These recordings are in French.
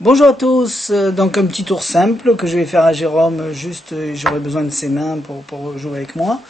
Bonjour à tous, Euh, donc un petit tour simple que je vais faire à Jérôme, juste euh, j'aurai besoin de ses mains pour, pour jouer avec moi.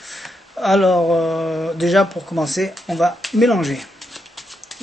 Alors euh, déjà pour commencer, on va mélanger.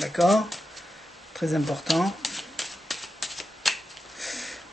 D'accord? Très important.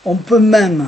On peut même,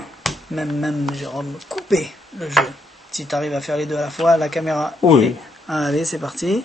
même, même Jérôme, couper le jeu. Si tu arrives à faire les deux à la fois, la caméra. Oui. Allez, c'est parti.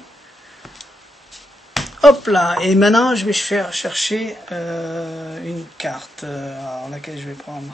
Hop là, et maintenant je vais faire chercher euh, une carte, euh, alors laquelle je vais prendre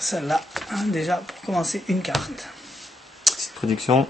celle-là, hein, déjà pour commencer une carte. Petite prédiction.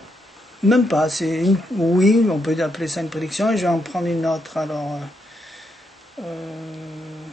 Même pas, c'est une, oui, on peut appeler ça une prédiction, et je vais en prendre une autre, alors euh, euh,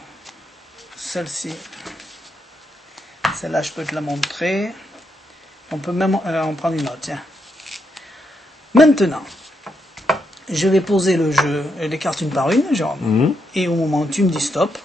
celle-ci, celle-là je peux te la montrer, on peut même euh, en prendre une autre, tiens. Maintenant, je vais poser le jeu, les cartes une par une, Jérôme. Mhm. Et au moment où tu me dis stop,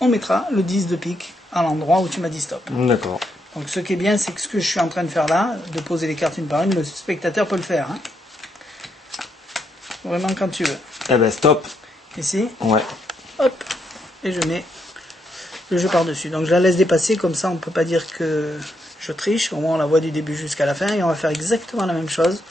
on mettra le 10 de pique à l'endroit où tu m'as dit stop. D'accord. Donc ce qui est bien, c'est que ce que je suis en train de faire là, de poser les cartes une par une, le spectateur peut le faire. hein. Vraiment quand tu veux. Eh ben stop. Ici, Ouais. hop, et je mets le jeu par-dessus. Donc je la laisse dépasser, comme ça on ne peut pas dire que je triche. Au moins on la voit du début jusqu'à la fin. Et on va faire exactement la même chose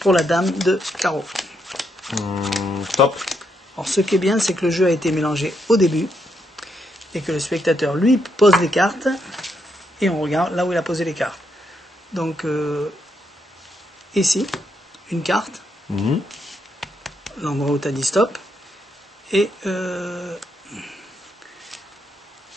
pour la dame de carreau. Hum, stop. Alors ce qui est bien, c'est que le jeu a été mélangé au début et que le spectateur, lui, pose les cartes et on regarde là où il a posé les cartes. Donc euh, ici, une carte, Mhm. l'endroit où tu as dit stop, et euh,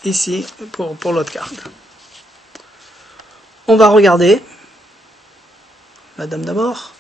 ici pour, pour l'autre carte. On va regarder la dame d'abord.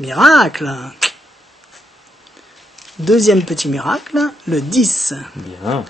Miracle Deuxième petit miracle, le 10. Bien.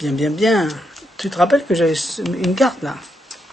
Bien, bien, bien. Tu te rappelles que j'avais une carte là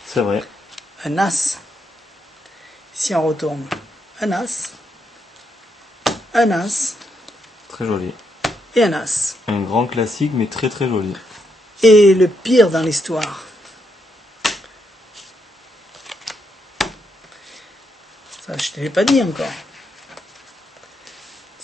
C'est vrai. Un as. Si on retourne, un as, un as Très joli. et un as. Un grand classique, mais très très joli. Et le pire dans l'histoire, ça je te l'ai pas dit encore,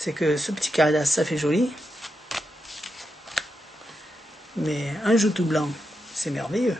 c'est que ce petit carré ça fait joli, mais un jeu tout blanc, c'est merveilleux.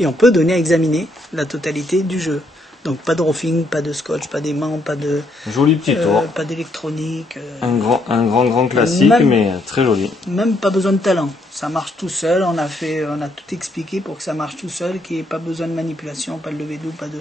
Et on peut donner à examiner la totalité du jeu. Donc pas de roughing, pas de scotch, pas d'aimant, pas de Joli petit euh, tour. pas d'électronique. euh, Un grand, un grand, grand classique, Même- mais très joli. même pas besoin de talent. Ça marche tout seul. On a fait, on a tout expliqué pour que ça marche tout seul, qu'il n'y ait pas besoin de manipulation, pas de lever d'eau, pas de,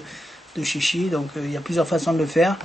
de chichi. Donc euh, il y a plusieurs façons de le faire.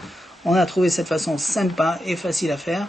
On a trouvé cette façon sympa et facile à faire.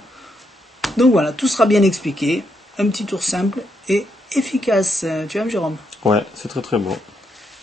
Donc voilà, tout sera bien expliqué. Un petit tour simple et efficace. Tu aimes Jérôme? Ouais, c'est très très beau.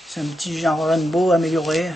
C'est un petit genre rainbow amélioré.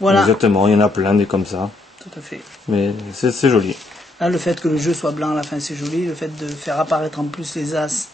Voilà, Exactement, il y en a plein des comme ça. tout à fait. Mais c'est joli. Là, le fait que le jeu soit blanc à la fin, c'est joli. Le fait de faire apparaître en plus les as,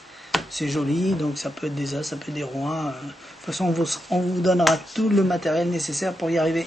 c'est joli. Donc ça peut être des as, ça peut être des rois. De toute façon, on vous, on vous donnera tout le matériel nécessaire pour y arriver.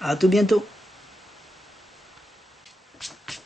À tout bientôt.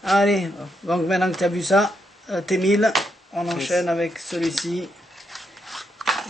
Allez, donc maintenant que tu as vu ça, euh, tes 1000, on enchaîne avec celui-ci.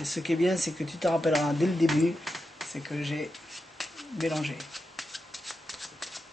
Et ce qui est bien, c'est que tu te rappelleras dès le début, c'est que j'ai mélangé.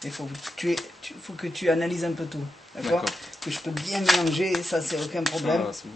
Il faut que tu, aies- tu- faut que tu analyses un peu tout. D'accord. Que je peux bien mélanger, ça c'est aucun problème. Ah, c'est bon.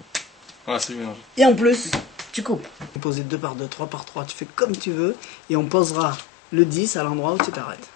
Ah, mélangé. Et en plus, tu coupes. Poser 2 par 2, 3 par 3, tu fais comme tu veux. Et on posera le 10 à l'endroit où tu t'arrêtes.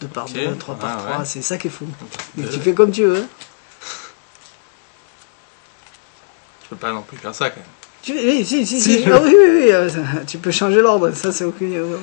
2 par Ok. 2, 3 par Ah, 3, ouais. c'est ça qui est fou. Mais deux. tu fais comme tu veux. Je peux pas non plus faire ça quand même. Tu, oui, si, si, Si, si. je- Ah oui, oui, oui. euh, tu peux changer l'ordre, ça c'est aucun. euh,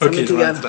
ça m'est je.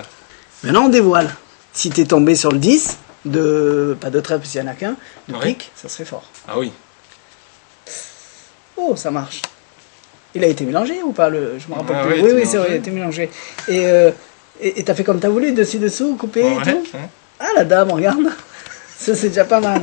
Maintenant, on dévoile. Si tu es tombé sur le 10, de, pas de parce qu'il n'y en a qu'un, de Ouais. pique, ça serait fort. Ah oui. Oh, ça marche. Il a été mélangé ou pas le... Je me rappelle Ah plus. oui, Oui, c'est vrai, il a été mélangé. Et euh, et t'as fait comme t'as voulu, dessus, dessous, coupé et tout. Ah, la dame, regarde. Ça, c'est déjà pas mal.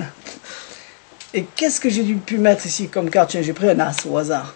Et qu'est-ce que j'ai dû pu mettre ici comme carte Tiens, j'ai pris un as au hasard.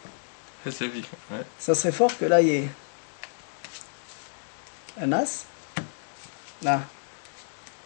Ça. Ouais. Ça serait fort que là, il y ait un as. Là,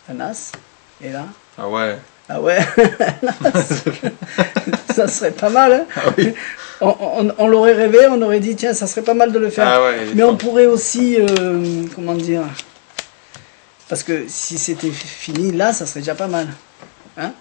un as. Et là. Ah ouais. Ah ouais, ça serait pas mal. Hein Ah oui. On on- on l'aurait rêvé, on aurait dit tiens, ça serait pas mal de le faire. Ah ouais, Mais on pourrait aussi, euh, comment dire, parce que si c'était fini là, ça serait déjà pas mal. Hein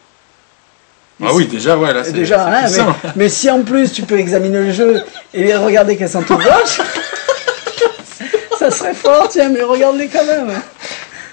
Ah oui, déjà, ouais, là, c'est Déjà, hein, mais, mais si en plus tu peux examiner le jeu et regarder qu'elles sont toutes blanches, ça serait fort, tiens, mais regarde-les quand même.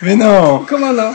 Mais non Comment non?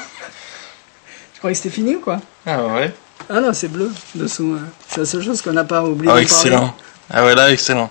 Je croyais que c'était fini ou quoi? Ah ouais Ah non, c'est bleu dessous. hein. C'est la seule chose qu'on n'a pas oublié Ah, de excellent. parler. Ah ouais, là, excellent.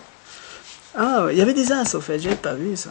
Ah, ouais, il y avait des as au fait, j'avais pas vu ça.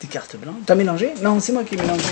Des cartes blanches. T'as mélangé? Non, c'est moi qui ai mélangé.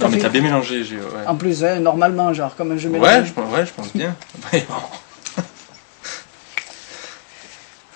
Non, mais t'as bien mélangé, j'ai... Ouais. En plus, ouais, normalement, genre, comme je Ouais, mélange. je, pense- ouais, je pense bien. Ouais.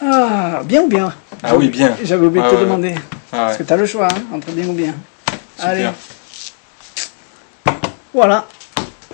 Ah, bien ou bien? Ah oui, bien. J'avais oublié de te ouais, ouais. demander. Ah Parce ouais, que t'as le choix, hein, entre bien ou bien. super. Allez, voilà.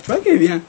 Tu bien.